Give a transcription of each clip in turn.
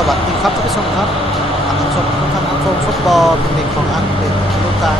สวัสดีครับท่านผู้ชมครับท่านผู้ชมทุกท่านผู้ชมฟุตบอลพรีเมียร์ของอังกฤษฤดูกาล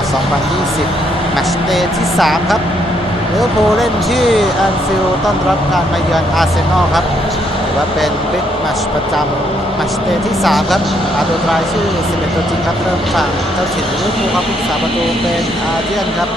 2019-2020 แมตช์เดย์ที่ 3 ครับเลิเวอร์พูลเล่นที่แอนฟิลด์ต้อนรับการมาเยือนอาร์เซนอลครับถือว่าเป็นบิ๊กแมตช์ประจำแมตช์เดย์ที่ 3 ครับอาดูรายชื่อ 11 ตัวจริงครับ เริ่มฝั่งเจ้าถิ่นลิเวอร์พูลครับผู้สาประตูเป็นอาร์เดียนครับ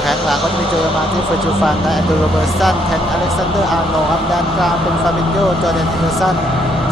แผงหลังก็จะมีโจยามาที่เฟอร์จูฟันและแอนดรูโรเบอร์สันแทนอเล็กซานเดอร์อาร์โนครับด้านกลางเป็นฟาบินโยจอร์แดนเฮนเดอร์สัน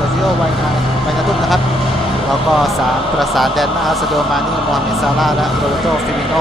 จอร์จิโอไวนาไวนาตุมนะครับ แล้วก็สามประสานแดนหน้าซาโดมานี่มฮัมเมซาร่าและโรเบโตฟิมิโน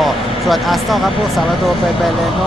ส่วนอาร์เซนอลครับผู้สาประตูเปเบเลโน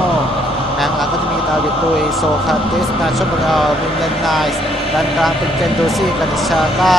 แผงหลังก็จะมีดาวิดลุยโซคาติสนาชเบรลมินเลนไนส์ด้านกลางเป็นเกนโดซี่กานิชาก้า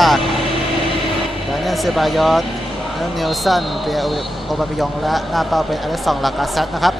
ดานิเอลเซบายอสและเนลสันเปียโอบามิยองและหน้าเป้าเป็นอเล็กซองลากาเซตนะครับ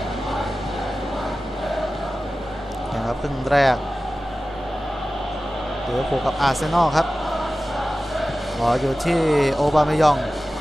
นะครับครึ่งแรก ลิเวอร์พูลกับอาร์เซนอลครับขอลอยู่ที่โอบามายอง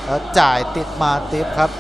แล้วจ่ายติดมาติฟครับ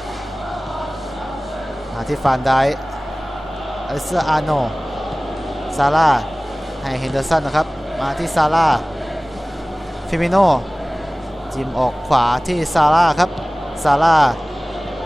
มาที่ฟานไดค์อลิเซอร์อาโนซาร่าให้เฮนเดอร์สันนะครับ มาที่ซาร่าฟิมิโนจิมออกขวาที่ซาร่าครับซาร่า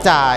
จ่าย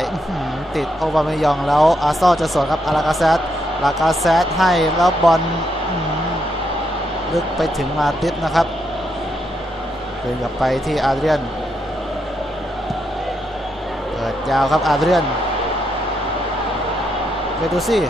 ติดโอบามายองแล้วอาร์ซอลจะสวนครับอารากาเซตลากาแซดให้แล้วบอล ลึกไปถึงมาติฟนะครับเดินกลับไปที่อาเดรียน เปิดยาวครับอาเดรียนเวดูซี่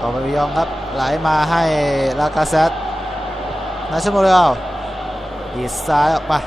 ต่อไปยองครับ ไหลมาให้ลากาแซดนาชโมเรลดีดซ้ายออกมา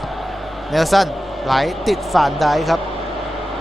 เนลสันไหลติดฝานได้ครับ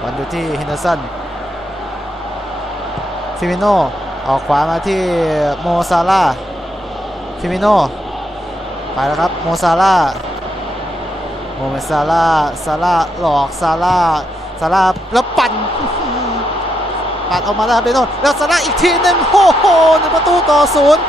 บอลอยู่ที่ฮินเดอร์สันฟิมิโนออกขวามาที่โมซาร่า ฟิมิโนไปแล้วครับ โมซาร่าโมเมซาร่าซาร่าหลอกซาร่าซาร่าแล้วปั่นปัดออกมาแล้วครับเบโนแล้วซาร่าอีกทีหนึ่งโอ้โหหนึ่งประตูต่อศูนย์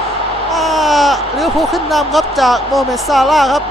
ลิเวอร์พูลขึ้นนำครับจากโมเมซาร่าครับ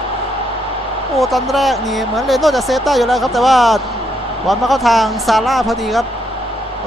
โอ้ตอนแรกนี่เหมือนเลโน่จะเซฟได้อยู่แล้วครับ แต่ว่าบอลมาเข้าทางซาร่าพอดีครับ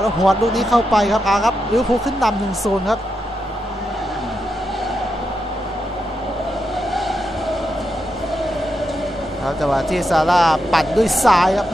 แล้วหัวดลูกนี้เข้าไปครับอาครับลิเวอร์พูลขึ้นนำหนึ่งศูนย์ครับ ครับจังหวะที่ซาร่าปั่นด้วยซ้ายครับ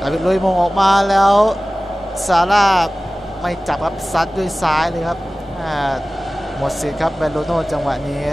ดาวิดลุยมงออกมาแล้วซาร่าไม่จับครับซัดด้วยซ้ายเลยครับอ่าหมดสิทธิ์ครับเบนโลโน่จังหวะนี้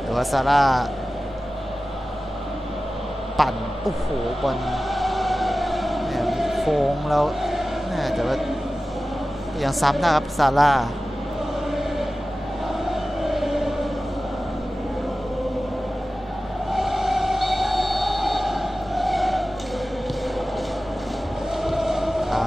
หรือว่าซาร่าปั่น โอ้โหบอลเนี่ยโค้งแล้วน่าแต่ว่ายังซ้ำได้ครับซาร่า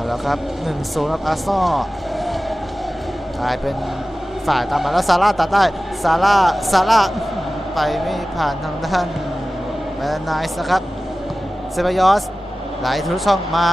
แล้วครับ1 0ครับอาร์ซอลกลายเป็นฝ่ายตามมาแล้วซาร่าตัดได้ซาร่าซาร่าไปไม่ผ่านทางด้านแมนไนส์นะครับเซบายอสไหลทะลุช่องมา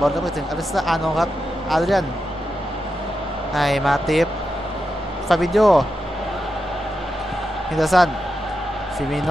บอลก็ไปถึงอลิสตาอาร์โนครับอาร์เดรียนให้มาติฟฟาบินโยฮินเดอร์สันฟิมิโน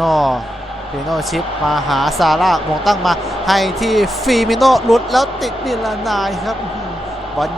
ฟิมิโนชิปมาหาซาร่ามงตั้งมา ให้ที่ฟิมิโนหลุดแล้วติดมิลานายครับอื้อหือบอล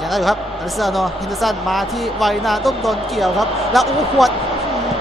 ยังได้อยู่ครับอลิสตาโนฮินเดอร์สันมาที่ไวนาต้มโดนเกี่ยวครับ แล้วอู้หวดอื้อหือ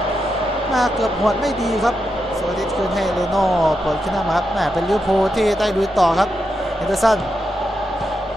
มาเกือบหวดไม่ดีครับสวัสดีคืนให้เลโน่เปิดขึ้นหน้ามาครับแหมเป็นลิเวอร์พูลที่ได้ลุยต่อครับเฮนเดอร์สัน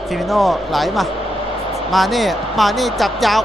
ฟิมิโนไหลมามาเน่มาเน่จับยาว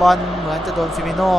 บอลเหมือนจะโดนฟิมิโน่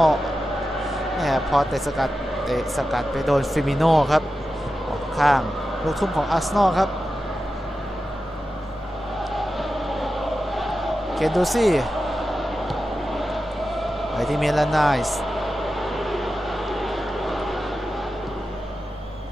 แหมพอเตะสกัดเตะสกัดไปโดนฟิมิโน่ครับออกข้าง ลูกทุ่มของอาร์เซนอลครับ เคนดูซี่ไปที่เมลานไนส์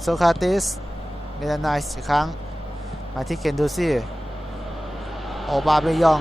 โซคาติสเมลานายอีกครั้ง มาที่เคนดูซี่ โอบาเบยอง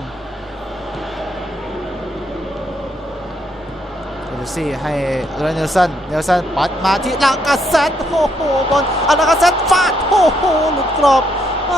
เคนดู ซี่ให้เรเนลสันเนลสันปัดมาที่ลากาเซตโอ้โหบอลอาลากาเซตฟาดโอ้โหหลุดกรอบอ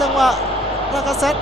จังหวะลากาเซต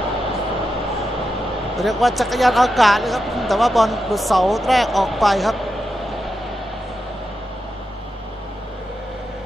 เรียกว่าจักรยานอากาศเลยครับ แต่ว่าบอลหลุดเสาแรกออกไปครับ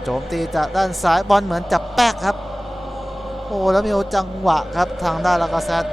โจมตีจากด้านซ้ายบอลเหมือนจับแป๊กครับ โอ้แล้วมีจังหวะครับทางด้านลากาเซต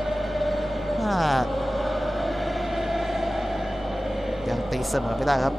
ตีเสมอไม่ได้ครับ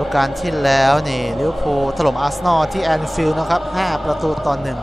ฤดูการที่แล้วนี่ลิเวอร์พูลถล่มอาร์ซนอลที่แอนฟิลด์นะครับ 5 ประตูต่อหนึ่ง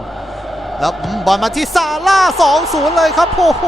แล้วบอลมาที่ซาร่า2-0 เลยครับ โอ้โห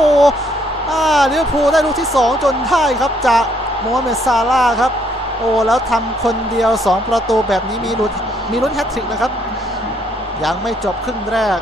ลิเวอร์พูลได้ลูกที่ 2 จนได้ครับจากโมัมเม็ซาร่าครับ โอ้ แล้วทำคนเดียว 2 ประตูแบบนี้มีลุ้นมีลุ้นแฮตทริกนะครับ ยังไม่จบครึ่งแรก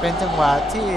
เป็นจังหวะที่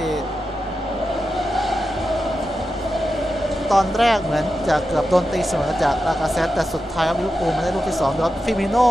ตอนแรกเหมือนจะเกือบโดนตีเสมอจากลากาเซตแต่สุดท้ายครับลิเวอร์พูลมาได้ลูกที่2แล้วฟิมิโน่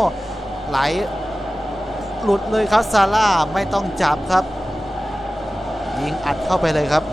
ไหลหลุดเลยครับซาร่าไม่ต้องจับครับ ยิงอัดเข้าไปเลยครับ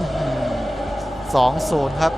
สองศูนย์ครับ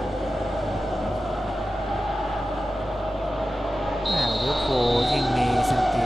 แหม่ลิเวอร์พูลยิ่งมีสถิ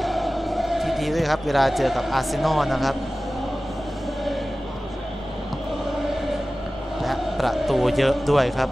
ติ ที่ดีด้วยครับ เวลาเจอกับอาร์เซนอลนะครับและประตูเยอะด้วยครับ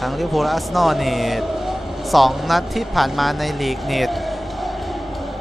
ทั้งลิเวอร์พูลอาร์เซนอลนี่สองนัดที่ผ่านมาในลีกเนี่ย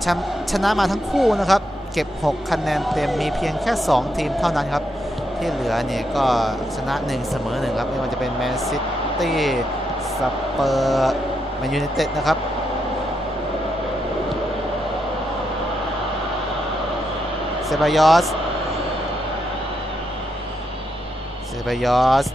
ชนะชนะมาทั้งคู่นะครับ เก็บ 6 คะแนนเต็มมีเพียงแค่ 2 ทีมเท่านั้นครับ ที่เหลือเนี่ยก็ชนะ 1 เสมอ1ครับไม่ว่าจะเป็นแมนซิตี้ สเปอร์แมนยูไนเต็ดนะครับเซบายอสเซบายอส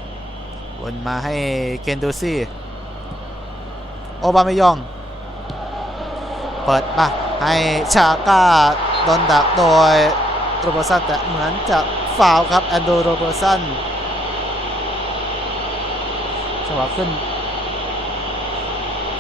วนมาให้เกนดูซี่ โอบามายอง เปิดมาให้ชาก้าโดนดักโดยโรเบอร์สันแต่เหมือนจะฟาวครับแอนโดโรเบอร์สันจังหวะขึ้น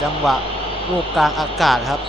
จังหวะลูกกลางอากาศครับ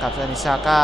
กับซานิชาก้า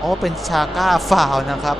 โอ้เป็นชาก้าฟาวนะครับ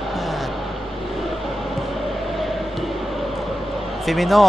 ฟิมิโน่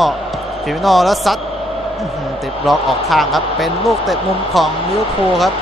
ฟิมิโน่แล้วซัดติดบล็อกออกข้างครับ เป็นลูกเตะมุมของลิวอร์พูลครับ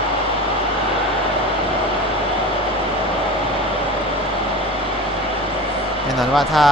แน่นอนว่าถ้า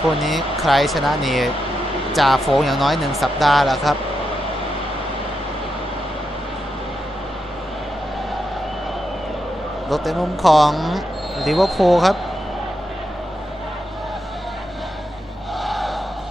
คู่นี้ใครชนะนี่ จ่าโฟงอย่างน้อยหนึ่งสัปดาห์แล้วครับลูกเตะมุมของลิเวอร์พูลครับ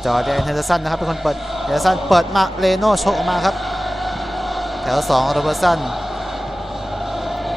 จอร์แดนเฮนเดอร์สันนะครับเป็นคนเปิดเฮนเดอร์สันเปิดมาเลโน่ชกออกมาครับ แถว2โรเบอร์สัน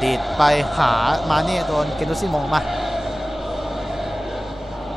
ดีดไปหามาเน่โดนเกนดูซี่มงมา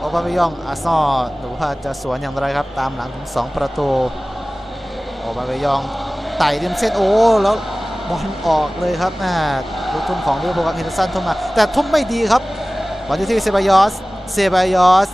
โอบาเมยองอาซนอดูว่าจะสวนอย่างไรครับ ตามหลังถึง 2 ประตู โอบาเมยองไต่ริมเส้นโอ้แล้วบอลออกเลยครับอ่าลูกทุ่มของลิเวอร์พูลครับเฮนเดอร์สันทุ่มมา แต่ทุ่มไม่ดีครับบอลอยู่ที่เซบายอสเซบายอส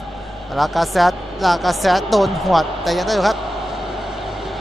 ลากาเซตลากาเซตโดนหวดแต่ยังได้อยู่ครับ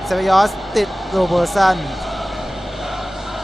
เซเบยอสติดโรเบอร์สัน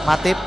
มาติป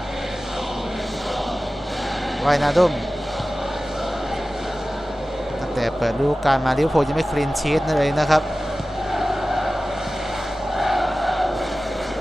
ไวนาดุม แต่เปิดฤดูกาลมาลิเวอร์พูลยังไม่คลีนชีตเลยนะครับ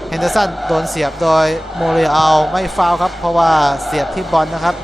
เฮนเดอร์สันโดนเสียบโดยโมเรอัลไม่ฟาวครับ เพราะว่าเสียบที่บอลนะครับ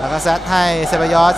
ลากาเซตให้เซเบยอส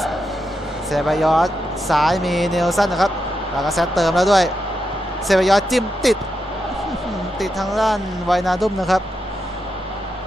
เซบายอสซ้ายมีเนลสันนะครับ แล้วก็แซตเติมแล้วด้วยเซบายอสจิ้มติดติดทางด้านไวนาดุมนะครับ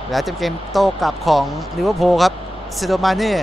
แล้วจะเป็นเกมโต้กลับของลิเวอร์พูลครับซิโดมาเน่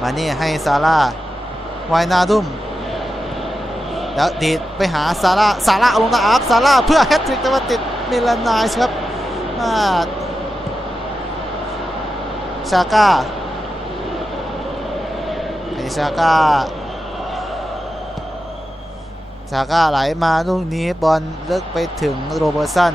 มาเน่ให้ซาร่าไวนาดุมแล้วดีดไปหาซาร่าซาร่าลงตาอัพซาร่าเพื่อแฮตทริกแต่ว่าติดมิลานายส์ครับอ่าชาก้าไอชาก้าชาก้าไหลมาลูกนี้บอลเลิกไปถึงโรเบอร์สัน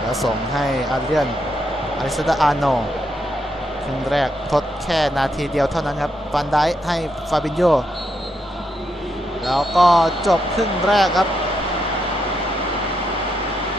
แล้วส่งให้อาเรียนอาริสดาอาโน ครึ่งแรกทดแค่นาทีเดียวเท่านั้นครับฟันไดให้ฟาบินโยแล้วก็จบครึ่งแรกครับ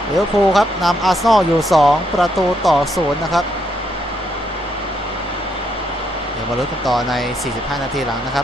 เลี้ยวพูครับนำอาร์เซนอลอยู่ 2 ประตูต่อศูนย์นะครับ เดี๋ยวมาลุ้นกันต่อใน 45 นาทีหลังนะครับ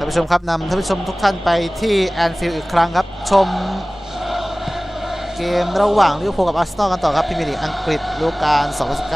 ท่านผู้ชมครับนำท่านผู้ชมทุกท่านไปที่แอนฟิลด์อีกครั้งครับ ชมเกมระหว่างลิเวอร์พูลกับอาร์เซนอลกันต่อครับพรีเมียร์ลีกอังกฤษฤดูกาล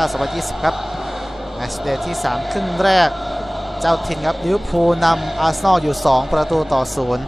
2019-2020 ครับแมตช์เดย์ที่ 3 ครึ่งแรกเจ้าถิ่นครับลิเวอร์พูลนำอาร์เซนอลอยู่ 2 ประตูต่อศูนย์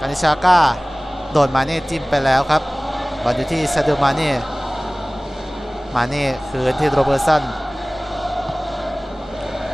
กานิชาก้า โดนมาเน่จิ้มไปแล้วครับบอลอยู่ที่ซาดิโอมาเน่มาเน่คืนที่โรเบอร์สัน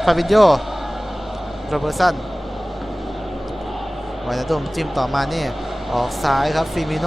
ฟาบิโยโรเบอร์สันวานาดุมจิ้มต่อมานี่ ออกซ้ายครับฟิมิโน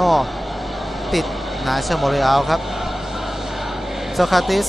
ติดนาเชาโมเรอัลครับโซคาติส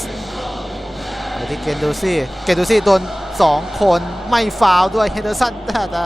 ไปที่เกนดูซี่ เกนดูซี่โดน 2 คนไม่ฟาวด้วยเฮนเดอร์สันแต่จะ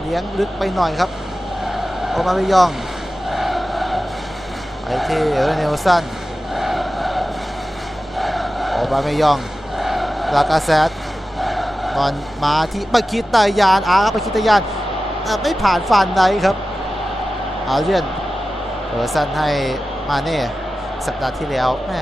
เลี้ยงลึกไปหน่อยครับโอมาไมยอง ไปที่เรเนลสันโอบาไมยอง ลากาเซต ตอนมาที่ปคิตายานอาครับปคิตายานไม่ผ่านฟันไดครับอาเรียนเออสั้นให้มาเน่สัปดาห์ที่แล้วแม่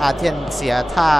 อาเทียนเสียท่า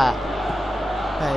ให้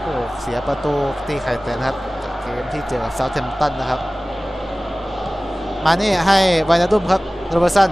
โอ้เสียประตูตีไข่แตกนะครับจากเกมที่เจอกับเซาท์แฮมป์ตันนะครับ มาเน่ให้ไวนาดุมครับโรเบอร์สัน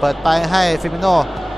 เปิดไปให้ฟิมิโน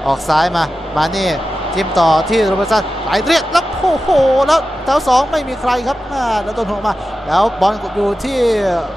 ออกซ้ายมา มาเน่จิ้มต่อที่โรเบอร์สันไหลเรียกแล้วโอ้โหแล้ว แถวสองไม่มีใครครับแล้วโดนหัวมา แล้วบอลอยู่ที่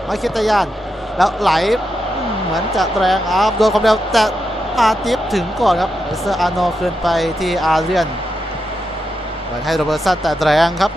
มาคิตยาน แล้วไหลเหมือนจะแรงอาโดนความเร็วแต่อาติฟถึงก่อนครับเซอร์อาร์โนคืนไปที่อาเรียนเหมือนให้โรเบอร์ตสันแต่แรงครับ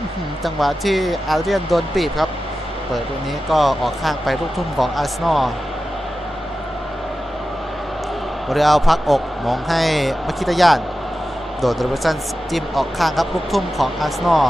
จังหวะที่อาเรียนโดนปีบครับ เปิดตรงนี้ก็ออกข้างไปลูกทุ่มของอาร์เซนอลเรียลพักอกมองให้มาคิตยาน โดนโรเบอร์ตสันจิ้มออกข้างครับลูกทุ่มของอาร์เซนอล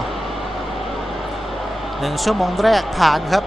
หนึ่งชั่วโมงแรกผ่านครับ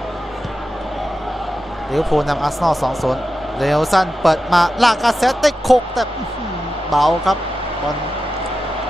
ลิเวอร์พูลนำอาร์เซนอล2-0เรลสันเปิดมาลากาเซตได้โคกแต่เบาครับบอล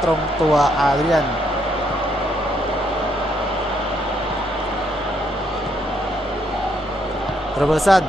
ตรงตัวอาเรียนโรเบอร์สัน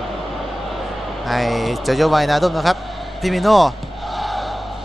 ให้โจโยไวนาดุมนะครับพิมิโน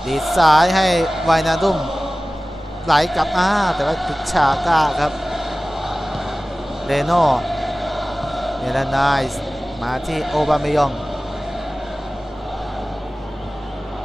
ดีดซ้ายให้ไวนาดุมไหลกลับมาแต่ว่าติดชาก้าครับ เรโน่เนลานายส์มาที่โอบามยอง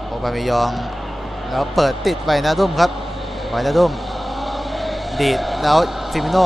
โอบามยอง แล้วเปิดติดไวนาดุมครับไวนาดุมดีดแล้วฟิมิโน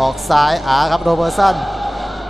ออกซ้ายอาครับโรเบอร์สัน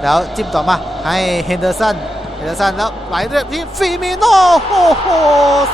แล้วจิ้มต่อมาให้เฮนเดอร์สันเฮนเดอร์สันแล้วไหลเรียบที่ฟิมิโนโอ้โห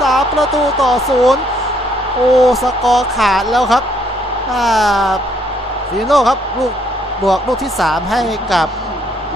สามประตูต่อศูนย์โอ้สกอร์ขาดแล้วครับฟิมิโนครับลูก บวกลูกที่ 3 ให้กับ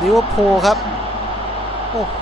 ลิเวอร์พูลครับ โอ้โห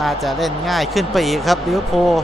น่าจะเล่นง่ายขึ้นไปอีกครับลิเวอร์พูล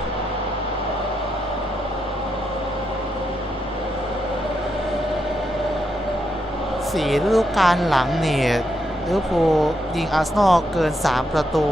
สี่ฤดูกาลหลังเนี่ยลิเวอร์พูลยิงอาร์เซนอลเกิน 3 ประตู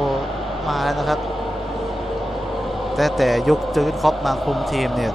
มาแล้วนะครับ แต่แต่ยุคเจอร์นคอปมาคุมทีมเนี่ย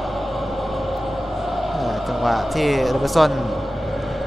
จังหวะที่โรเบอร์สัน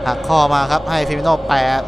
หักข้อมาครับให้ฟิมิโนแปะ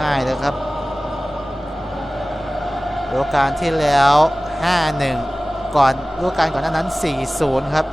ง่ายๆเลยครับฤดูกาลที่แล้ว 5-1 ก่อนฤดูกาลก่อนหน้านั้น 4-0 ครับ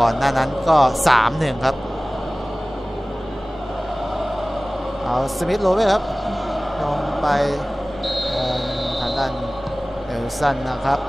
ก่อนหน้านั้นก็ 3-1 ครับ เอาสมิธโรเวอร์ครับ ลงไปเอ่อทางด้านเอลสันนะครับ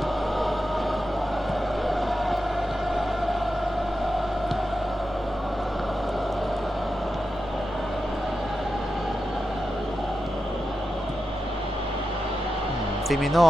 ฟิมิโน่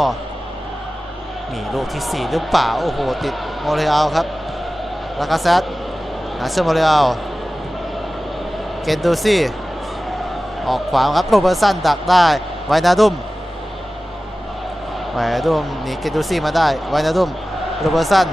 นี่ลูกที่ 4 หรือเปล่า โอ้โห ติดโมเรอัลครับลากาเซตนาเชอร์โมเรอัลเกนดูซี่ ออกขวาครับโรเบอร์สันดักได้ ไวนาดุมไวนาดุมหนีเกนดูซี่มาได้ ไวนาดุมโรเบอร์สัน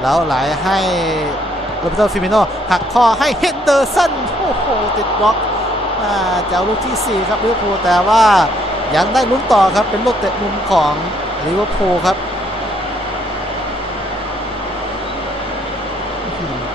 แล้วไหลให้โรเบอร์โตฟิมิโนหักข้อให้เฮนเดอร์สัน โอ้โห ติดบล็อกอ่าจะเอาลูกที่ 4 ครับลิเวอร์พูลแต่ว่า ยังได้ลุ้นต่อครับเป็นลูกเตะมุมของลิเวอร์พูลครับ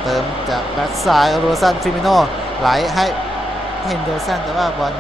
เติมจากแบ็กซ้ายโรซันฟิมิโนไหลให้เฮนเดอร์สันแต่ว่าบอล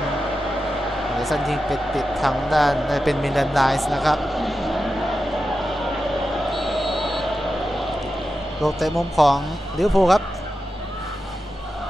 เฮนเดอร์สันยิงไปติดทางด้านเป็นมิลันไนส์นะครับลูกเตะมุมของลิเวอร์พูลครับ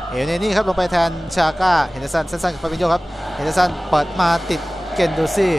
เอเอลเนนี่ครับลงไปแทนชาก้าเฮนเดอร์สันสั้นๆกับฟาบิโยครับเฮนเดอร์สันเปิดมาติด เกนดูซี่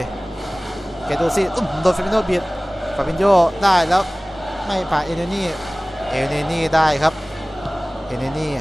เกนดูซี่ตุ้มโดนฟาบินโยเบียดฟาบินโยได้แล้วไม่ผ่านเอเนนี่ เอเนนี่ได้ครับ เอเนนี่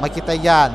มากิตายาน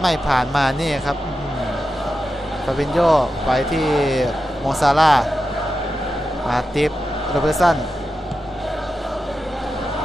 ไม่ผ่านมานี่ครับฟาบินโยไปที่โมซาร่ามาติปโรเบอร์สัน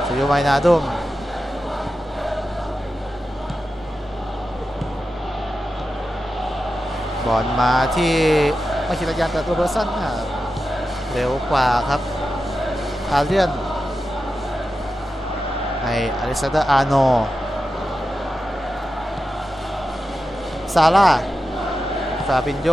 ซิโยไมนาดุม บอลมาที่มาคิตายานแต่โรเบอร์สันเร็วกว่าครับอาเรียนไออเล็กซานเดอร์อาโนซาร่าฟาบินโย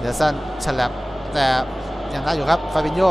เดอร์สันฉลับแต่ยังได้อยู่ครับฟาบินโย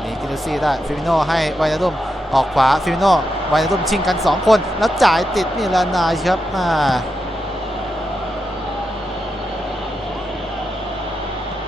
หนีกินูซี่ได้ฟิมิโนให้ไวนาดุมออกขวาฟิมิโนไวนาดุมชิงกัน 2 คน แล้วจ่ายติดมิลานายครับอ่า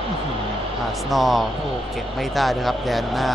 อื้อหือ อาร์เซนอลโอ้เก็บไม่ได้เลยครับแดนหน้า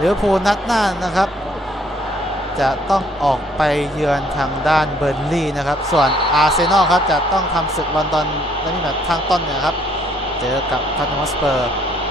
ลิเวอพูนัดหน้านะครับ จะต้องออกไปเยือนทางด้านเบอร์นลีย์นะครับ ส่วนอาร์เซนอลครับจะต้องทำศึกลอนดอนและนี่แบบทางต้นเนี่ยครับ เจอกับทัตนมสเปอร์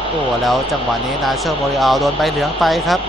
โอ้แล้วจังหวะนี้นาเชอร์โมริอัลโดนใบเหลืองไปครับ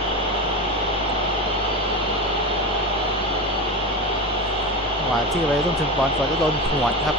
จังหวะที่ไปรุ่งถึงบอลก่อนจะโดนหวดครับ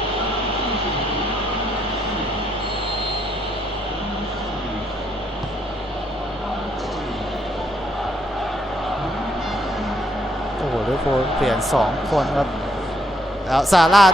โหเปลี่ยน 2 คนครับแล้วซาร่า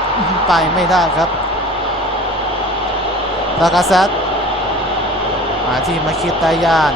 ไปไม่ได้ครับลากาเซตมาที่มาคิดตายาน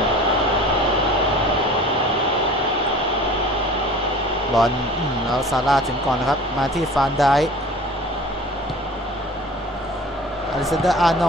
บอลอืมแล้วซาร่าถึงก่อนนะครับ มาที่ฟานไดอลิซานเดอร์อาร์โน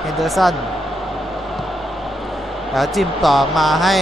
เฮนเดอร์สันแล้วจิ้มต่อมาให้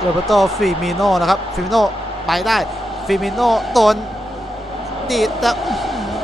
โรเบโตฟิมิโนนะครับ ฟิมิโน ไปได้ฟิมิโนโดนดีดแต่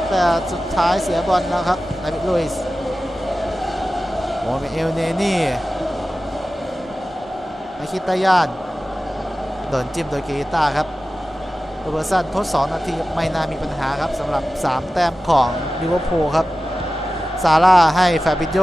แต่สุดท้ายเสียบอลแล้วครับนายบิลุยส์โมเมเอลเนนี่อาคิตายานโดนจิ้มโดยเกอิต้าครับโรเบอร์สันทด2นาทีไม่น่ามีปัญหาครับสำหรับ 3 แต้มของลิเวอร์พูลครับ ซาร่าให้ฟาบิโย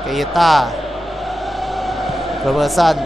เกอิต้าโรเบอร์สัน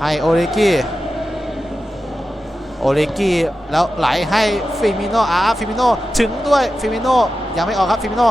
ให้โอริกี้ โอริกี้แล้วไหลให้ฟิมิโนอาฟิมิโนถึงด้วยฟิมิโนยังไม่ออกครับฟิมิโน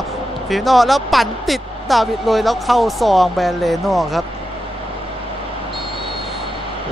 ฟิมิโนแล้วปั่นติดดาวิดโรยแล้วเข้าซองแบนเลโนครับ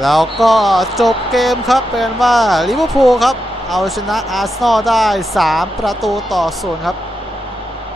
แล้วก็จบเกมครับเป็นว่าลิเวอร์พูลครับ เอาชนะอาร์เซนอลได้ 3 ประตูต่อศูนย์ครับ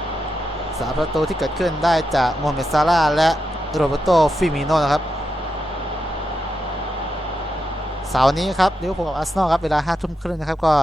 3ประตูที่เกิดขึ้นได้จากโมเมซาร่าและโรเบโตฟิมิโนนะครับ เสาร์นี้ครับลิเวอร์พูลกับอาร์เซนอลครับเวลาห้าทุ่มครึ่งนะครับ ก็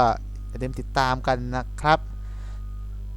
อย่าลืมติดตามกันนะครับ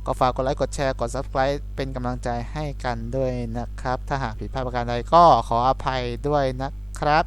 ก็ฝากกดไลค์กดแชร์กด Subscribe เป็นกำลังใจให้กันด้วยนะครับ ถ้าหากผิดพลาดประการใดก็ขออภัยด้วยนะครับ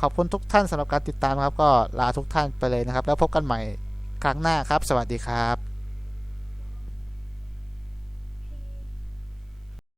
ขอบคุณทุกท่านสำหรับการติดตามครับ ก็ลาทุกท่านไปเลยนะครับ แล้วพบกันใหม่ครั้งหน้าครับ สวัสดีครับ